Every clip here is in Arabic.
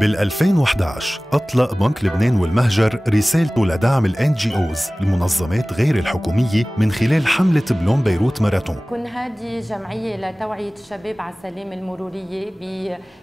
بال 2011 أطلق بنك لبنان والمهجر رسالته لدعم ال NGOs المنظمات غير الحكومية من خلال حملة BLOM Beirut Marathon. كن هادي جمعية لتوعية الشباب على السلامة المرورية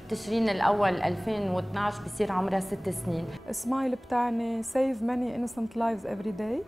بتشرين الأول 2012 بصير عمرها ست سنين. سمايل بتاعني save many innocent lives every day.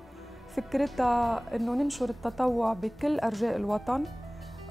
فكرتها إنه ننشر التطوع بكل أرجاء الوطن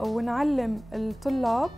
ونعلم الطلاب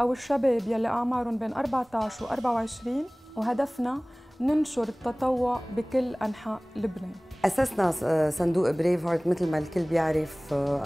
أو الشباب يلي أعمارهم بين 14 و 24 وهدفنا ننشر التطوع بكل أنحاء لبنان. أسسنا صندوق Brave Heart مثل ما الكل بيعرف آه،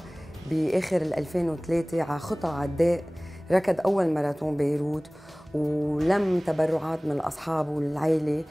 بآخر 2003 على خطى عداء ركض أول ماراثون بيروت ولم تبرعات من الأصحاب والعائلة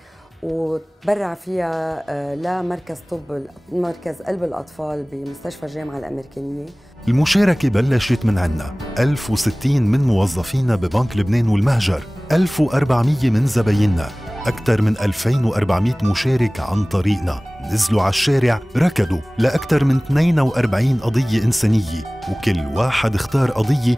وتبرع فيها آه، لمركز طب مركز قلب الأطفال بمستشفى الجامعة الأمريكانية المشاركة بلشت من عنا. 1060 من موظفينا ببنك لبنان والمهجر. 1400 من زبايننا. أكثر من 2400 مشارك عن طريقنا. نزلوا على الشارع. ركضوا. لأكثر من 42 قضية إنسانية. وكل واحد اختار قضية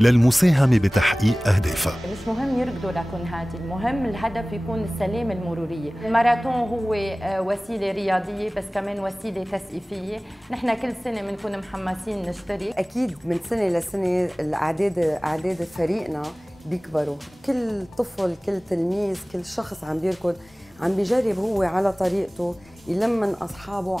للمساهمة بتحقيق أهدافها. مش مهم يركضوا لكن هذه المهم الهدف يكون السلامة المرورية. الماراثون هو آه، وسيلة رياضية بس كمان وسيلة تثقيفية. نحن كل سنة بنكون محمسين نشترك أكيد من سنة لسنة الأعداد أعداد فريقنا بيكبروا. كل طفل كل تلميذ كل شخص عم بيركض عم بيجرب هو على طريقته يلمن أصحابه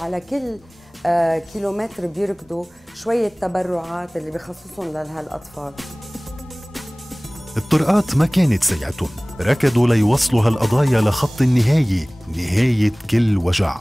على كل آه كيلومتر بيركضوا. شوية تبرعات اللي بخصصهم لهالأطفال. الطرقات ما كانت سيئتهم ركضوا ليوصلوا هالقضايا لخط النهاية نهاية كل وجع.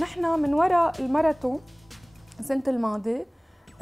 نحن من وراء الماراثون السنة الماضية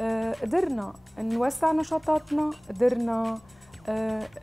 آه، قدرنا نوسع نشاطاتنا قدرنا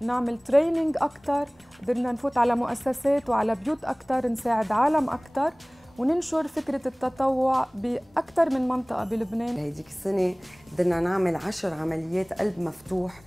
نعمل تريننج أكثر قدرنا نفوت على مؤسسات وعلى بيوت أكثر نساعد عالم أكثر وننشر فكرة التطوع بأكثر من منطقة بلبنان. هيديك السنة قدرنا نعمل عشر عمليات قلب مفتوح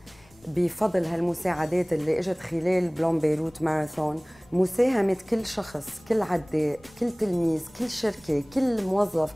بفضل هالمساعدات اللي إجت خلال بلون بيروت ماراثون. مساهمة كل شخص كل عداء كل تلميذ كل شركة كل موظف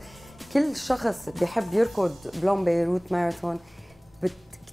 كل شخص بيحب يركض بلون بيروت ماراثون.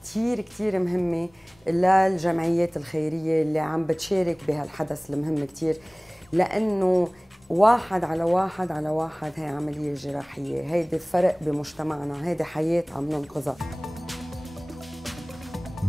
كثير كثير مهمة للجمعيات الخيرية اللي عم بتشارك بهالحدث المهم كثير لأنه واحد على واحد على واحد هي عملية جراحية هيدي فرق بمجتمعنا هيدي حياة عم ننقذها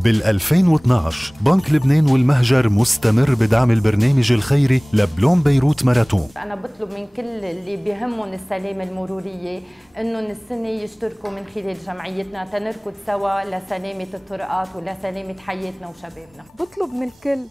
بال 2012 بنك لبنان والمهجر مستمر بدعم البرنامج الخيري لبلون بيروت ماراثون. أنا بطلب من كل اللي بيهمهم السلامة المرورية إنهم السنة يشتركوا من خلال جمعيتنا تنركض سوا لسلامة الطرقات ولسلامة حياتنا وشبابنا. بطلب من الكل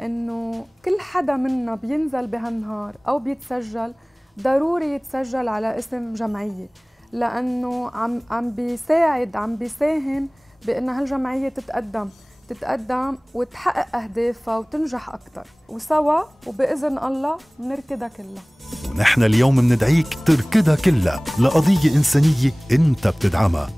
إنه كل حدا منا بينزل بهالنهار أو بيتسجل ضروري يتسجل على اسم جمعية. لأنه عم عم بيساعد عم بيساهم بأن هالجمعية تتقدم تتقدم وتحقق أهدافها وتنجح أكثر وسوا وبإذن الله بنركضها كلها. ونحن اليوم مندعيك تركضها كلها لقضية إنسانية أنت بتدعمها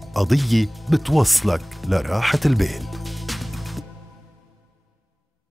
قضية بتوصلك لراحة البال.